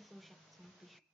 să ușa să mă piși.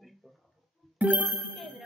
Deci, pe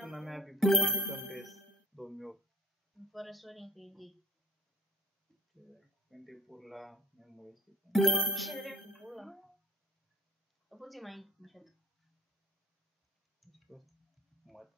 Până mea biblică în BES 2008. Fără Sorin că idei. Când te pur la memoristic. Ce dracu pur la? Puțin mai încet. Măt.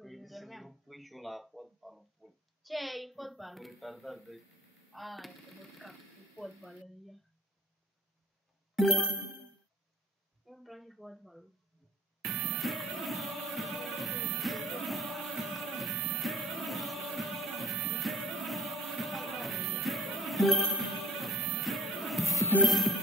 Păi să pui și la fotbal pui. Ce e fotbal? Pui tardar de... A, este bătcat cu fotbal în ea. Un plan jugador valor. Thank.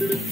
Tu,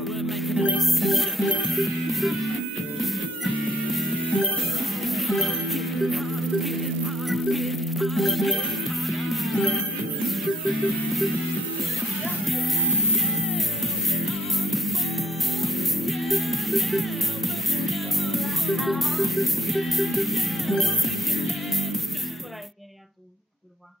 Por ahí tiene a tu curva.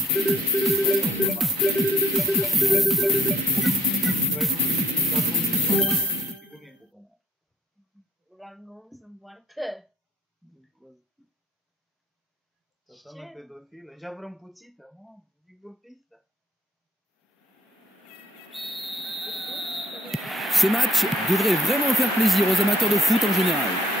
Ce match devrait vraiment faire plaisir aux amateurs de foot en général.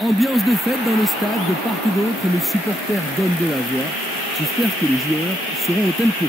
Ambiance de fête dans le stade, de part et d'autre, les supporters donnent de la voix. J'espère que les joueurs seront au tempo.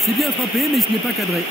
C'est bien frappé, mais ce n'est pas cadré.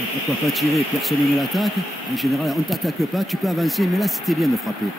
Et pourquoi pas tirer Personne ne l'attaque? En général, on ne t'attaque pas, tu peux avancer, mais là, c'était bien de frapper.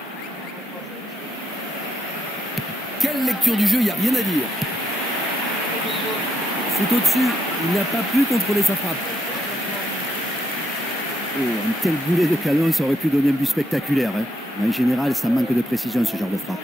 Quelle lecture du jeu, il n'y a rien à dire. C'est au-dessus, il n'a pas pu contrôler sa frappe. Oh, un tel boulet de canon, ça aurait pu donner un but spectaculaire. hein. En général, ça manque de précision, ce genre de frappe.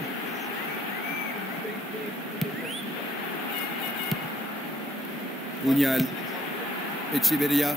Pugnal. Echeverria.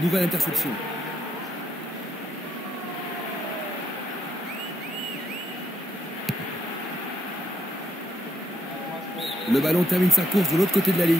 Nouvelle interception. Le ballon termine sa course de l'autre côté de la ligne.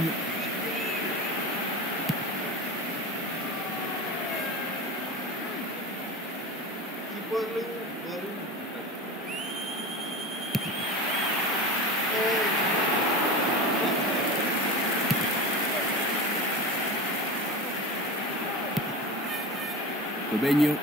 Robinho.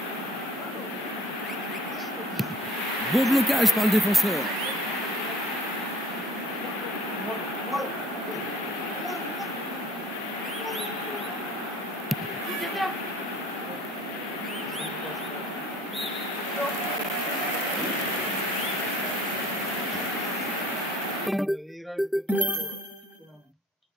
Beau blocage par le défenseur.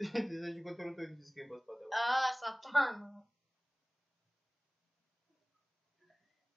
Deci jucătorul tău zice că e pe spate. Ah, satanul.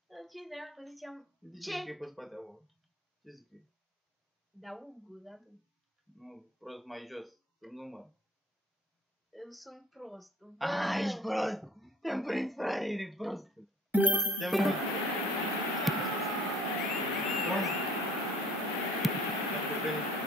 Dar Ce dracu, ziceam... Zice Ce? că e pe spate acolo. Ce zic eu? Da, Ugu, da tu. Nu, prost mai jos. Să număr. Eu sunt prost. Ah, ești prost! Te-am prins, frate, e prost. Te-am prins. Prost. Te-am prins.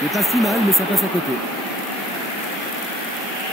C'est pas si mal, mais ça passe à côté.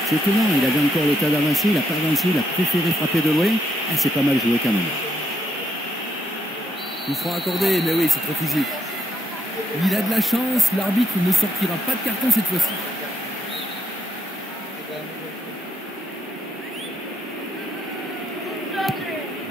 C'est étonnant, il avait encore le temps d'avancer, il n'a pas avancé, il a préféré frapper de loin. Ah, c'est pas mal joué quand même. Coup franc accordé, mais oui, c'est trop physique. Il a de la chance, l'arbitre ne sortira pas de carton cette fois-ci.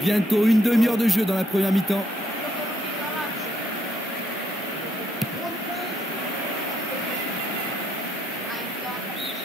Bientôt une demi-heure de jeu dans la première mi-temps.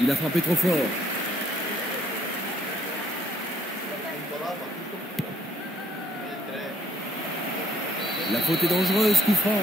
Il a frappé trop fort. La faute est dangereuse, coup franc.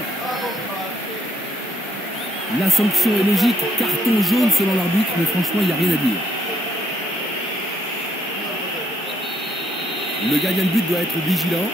La sanction est logique, carton jaune selon l'arbitre, mais franchement, il n'y a rien à dire. Le gardien de but doit être vigilant.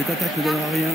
Cette attaque ne donnera rien.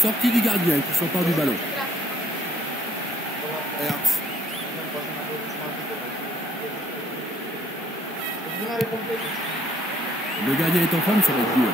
Sortie du gardien qui s'empare du ballon. Le gardien est en forme, ça va être dur.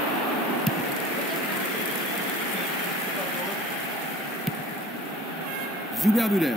Zuber Müller.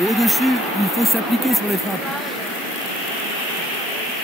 Au-dessus, il faut s'appliquer sur les frappes.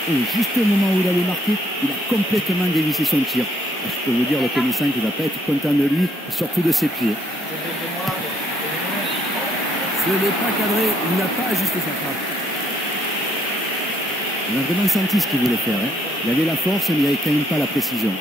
Et juste au moment où il allait marquer, il a complètement dévissé son tir. Je peux vous dire, le connaissant qu'il ne va pas être content de lui, et surtout de ses pieds. Ce n'est pas cadré, il n'a pas ajusté sa frappe. On a vraiment senti ce qu'il voulait faire. hein. Il avait la force, mais il n'avait quand même pas la précision.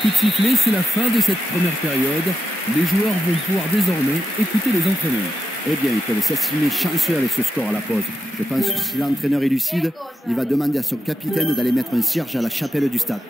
Coup de sifflet, c'est la fin de cette première période. Les joueurs vont pouvoir désormais écouter les entraîneurs. Eh bien, ils peuvent s'estimer chanceux avec ce score à la pause. Je pense que si l'entraîneur est lucide, il va demander à son capitaine d'aller mettre un cierge à la chapelle du stade.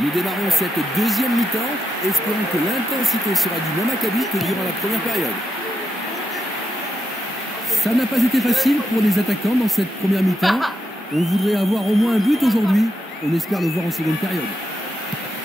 Nous démarrons cette deuxième mi-temps, espérant que l'intensité sera du même acabit que durant la première période. Ça n'a pas été facile pour les attaquants dans cette première mi-temps. On voudrait avoir au moins un but aujourd'hui. On espère le voir en seconde période.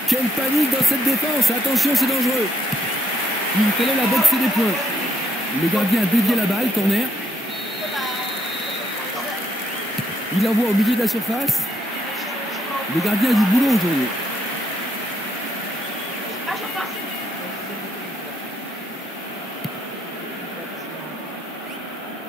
Quelle panique dans cette défense Attention, c'est dangereux. Il fallait la boxer des points. Le gardien a dévié la balle, corner. Il envoie au milieu de la surface. Le gardien a du boulot aujourd'hui.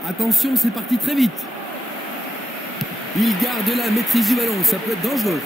Attention, c'est parti très vite. Il garde la maîtrise du ballon, ça peut être dangereux.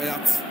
Hertz.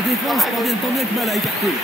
La défense parvient tant bien que mal à écarter.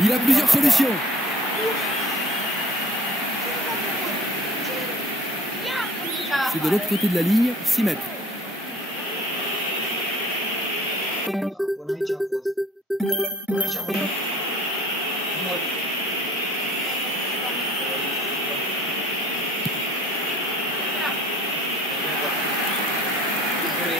Il a plusieurs solutions. C'est de l'autre côté de la ligne, 6 mètres.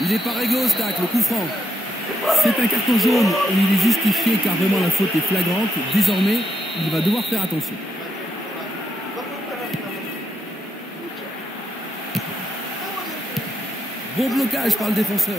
Il est pas réglo ce tacle, le coup franc. C'est un carton jaune et il est justifié car vraiment la faute est flagrante. Désormais, il va devoir faire attention. Bon blocage par le défenseur.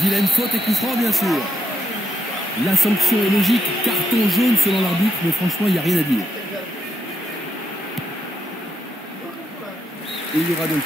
Vilaine faute et coup franc, bien sûr. La sanction est logique, carton jaune selon l'arbitre, mais franchement, il n'y a rien à dire. Et il y aura donc.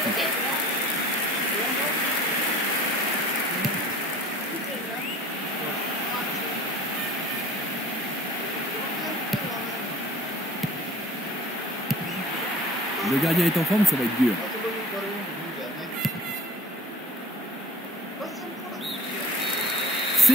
Le gardien est en forme, ça va être dur.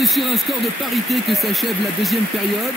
C'est sur un score de parité que s'achève la deuxième période.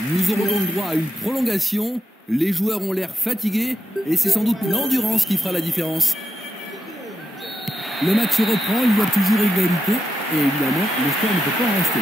Nous aurons donc droit à une prolongation Les joueurs ont l'air fatigués et c'est sans doute l'endurance qui fera la différence. Le match se reprend, il y a toujours égalité et évidemment, le score ne peut pas en rester.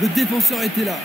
Le défenseur était là.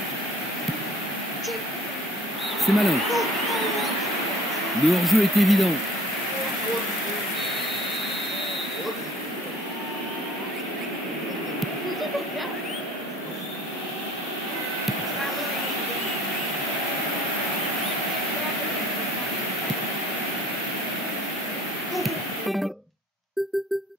C'est malin. Le hors-jeu est évident.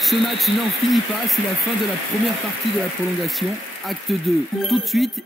Ce match n'en finit pas, c'est la fin de la première partie de la prolongation. Acte 2, tout de suite.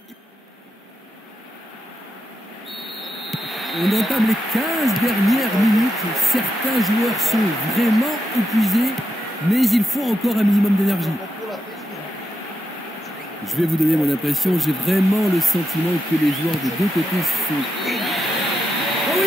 On entame les 15 dernières minutes. Certains joueurs sont vraiment épuisés, mais il faut encore un minimum d'énergie. Je vais vous donner mon impression. J'ai vraiment le sentiment que les joueurs des deux côtés sont.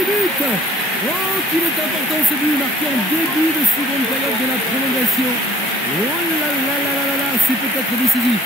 Oh but Oh, qu'il est important ce but marqué en début de seconde période de la prolongation. Oh là là là là là là, c'est peut-être décisif.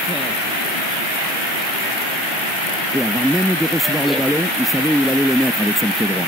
Et avant même de recevoir le ballon, il savait où il allait le mettre avec son pied droit.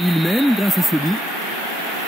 Il mène grâce à ce but.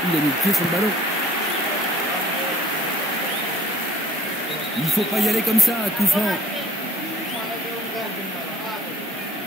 Il a mis le pied sur le ballon. Il faut pas y aller comme ça, tout franc.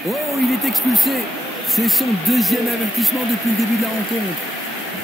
Oh, il est expulsé. C'est son deuxième avertissement depuis le début de la rencontre.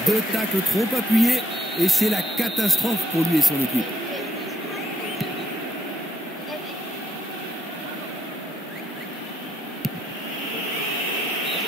Deux tacles trop appuyés et c'est la catastrophe pour lui et son équipe.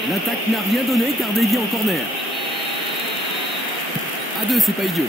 L'attaque n'a rien donné car dévié en corner. À deux, c'est pas idiot.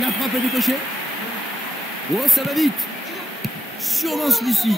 La frappe est décochée. Oh, ça va vite. Sûrement celui-ci.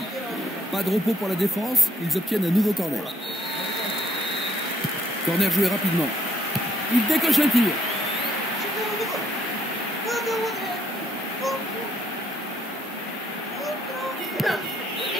Pas de repos pour la défense. Ils obtiennent un nouveau corner. Corner joué rapidement. Il décoche un tir.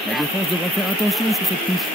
La défense devra faire attention sur cette touche.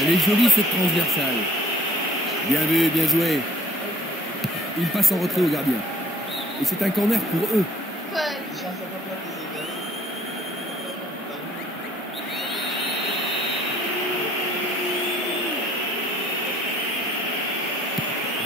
Elle est jolie cette transversale. Bien vu, bien joué. Il passe en retrait au gardien. Et c'est un corner pour eux.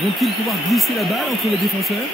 Vont-ils pouvoir glisser la balle entre les défenseurs?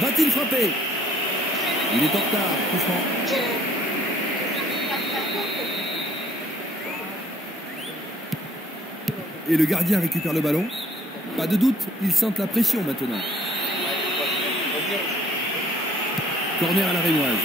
Va-t-il frapper? Il est en retard, coup Et le gardien récupère le ballon. Pas de doute, ils sentent la pression maintenant. Corner à la rémoise.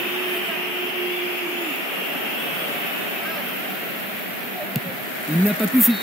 Il n'a pas pu... fi-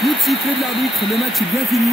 Coup de de l'arbitre, le match est bien fini.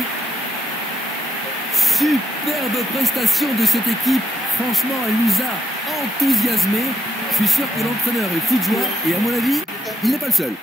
Superbe prestation de cette équipe. Franchement, elle nous a enthousiasmés. Je suis sûr que l'entraîneur est fou de joie et à mon avis, il n'est pas le seul.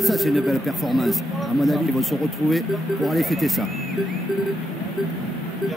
Ça, c'est une belle performance. À mon avis, ils vont se retrouver pour aller fêter ça.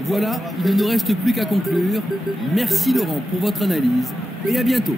Voilà, il ne nous reste plus qu'à conclure. Merci Laurent pour votre analyse et à bientôt.